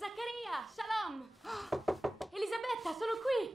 Zaccaria, shalom! Elisabetta, sono qui!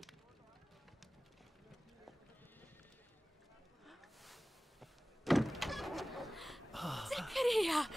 Zaccaria!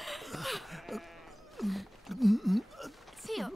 Zio!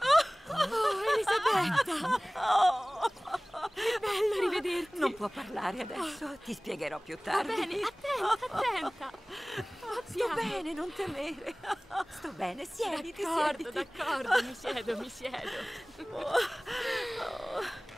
Oh, Elisabetta! Rivederti! Non può parlare adesso, ti spiegherò più Va tardi. bene, attenta, attenta! Sto bene, non temere. Sto bene, siediti, D'accordo, siediti. d'accordo, mi siedo, mi siedo.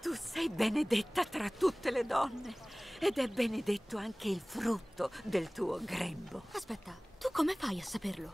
Tu sei benedetta tra tutte le donne ed è benedetto anche il frutto del tuo grembo. Aspetta, tu come fai a saperlo?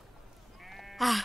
Ah,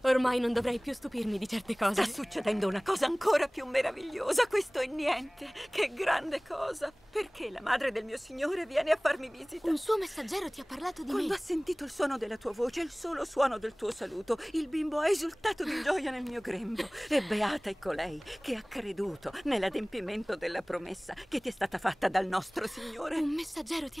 ormai non dovrei più stupirmi di certe cose. Sta succedendo una cosa ancora più meravigliosa. Questo è niente. Che grande cosa. Perché la madre del mio signore viene a farmi visita? Un suo messaggero ti ha parlato di Quando me. ha sentito il suono della tua voce, il solo suono del tuo saluto, il bimbo ha esultato di gioia nel mio grembo. E beata è colei che ha creduto nell'adempimento della promessa che ti è stata fatta dal nostro Signore. Un messaggero ti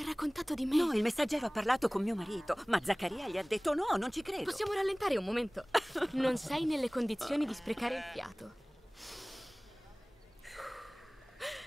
ha raccontato di me. No, il messaggero ha parlato con mio marito, ma Zaccaria gli ha detto no, non ci credo. Possiamo rallentare un momento. Non sei nelle condizioni di sprecare il fiato.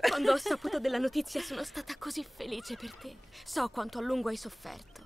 Quando ho saputo della notizia sono stata così felice per te. So quanto a lungo hai sofferto.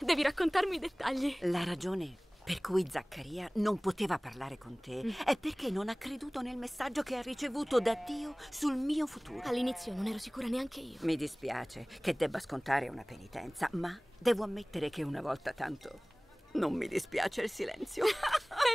Devi raccontarmi i dettagli. La ragione per cui Zaccaria non poteva parlare con te è perché non ha creduto nel messaggio che ha ricevuto da Dio sul mio futuro. All'inizio non ero sicura neanche io. Mi dispiace che debba scontare una penitenza, ma devo ammettere che una volta tanto non mi dispiace il silenzio.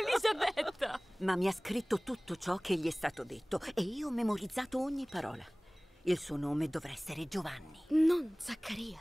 Elisabetta! ma mi ha scritto tutto ciò che gli è stato detto e io ho memorizzato ogni parola. Il suo nome dovrà essere Giovanni. Non Zaccaria.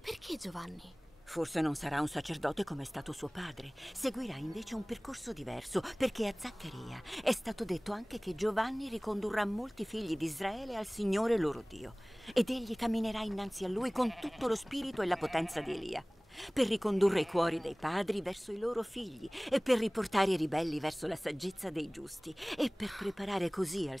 Perché Giovanni? Forse non sarà un sacerdote come è stato suo padre. Seguirà invece un percorso diverso, perché a Zaccaria è stato detto anche che Giovanni ricondurrà molti figli di Israele al Signore loro Dio. Ed egli camminerà innanzi a lui con tutto lo spirito e la potenza di Elia, per ricondurre i cuori dei padri verso i loro figli e per riportare i ribelli verso la saggezza dei giusti e per preparare così al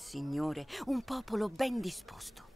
Signore un popolo ben disposto.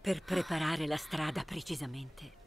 Per preparare la strada precisamente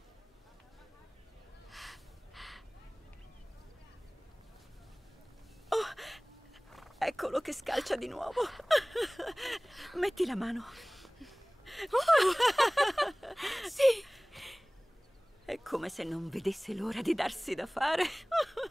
Eccolo che scalcia di nuovo. Metti la mano. Sì! È come se non vedesse l'ora di darsi da fare.